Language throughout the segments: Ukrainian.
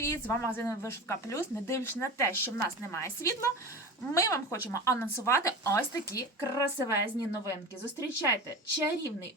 привіт! З вами магазин Вишивка Плюс. Не дивлячись на те, що в нас немає світла, ми вам хочемо анонсувати ось такі красивезні новинки. Зустрічайте чарівний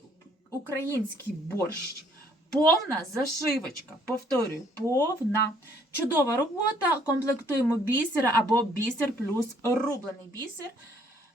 український борщ. Повна зашивочка. Повторюю, повна. Чудова робота. Комплектуємо бісер або бісер плюс рублений бісер.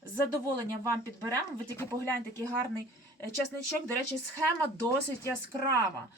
З задоволенням вам підберемо. Ви тільки погляньте, який гарний е, часничок. До речі, схема досить яскрава,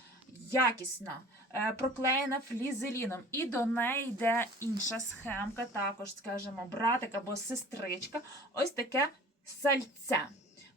якісна, е, проклеєна флізеліном. І до неї йде інша схемка, також, скажімо, братик або сестричка. Ось таке сальце.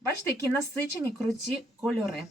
Бачите, які насичені круті кольори.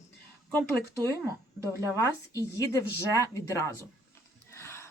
Комплектуємо для вас і їде вже відразу.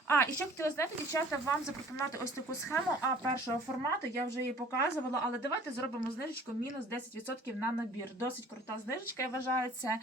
А, і ще хотіла знаєте, дівчата, вам запропонувати ось таку схему А першого формату. Я вже її показувала, але давайте зробимо знижечку мінус 10% на набір. Досить крута знижечка, я вважаю, це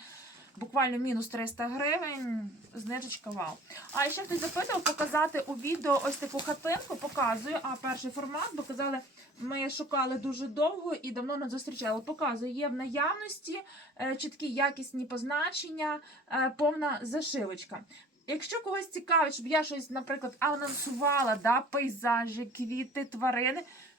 буквально мінус 300 гривень. Знижечка вау. А ще хтось запитував показати у відео ось таку хатинку. Показую, а перший формат, бо казали, ми шукали дуже довго і давно не зустрічали. Показую, є в наявності е, чіткі якісні позначення, е, повна зашивочка. Якщо когось цікавить, щоб я щось, наприклад, анонсувала, да, пейзажі, квіти, тварини,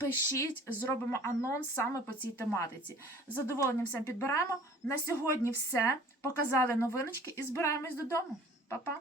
пишіть, зробимо анонс саме по цій тематиці. З задоволенням всім підбираємо. На сьогодні все. Показали новиночки і збираємось додому. Па-па!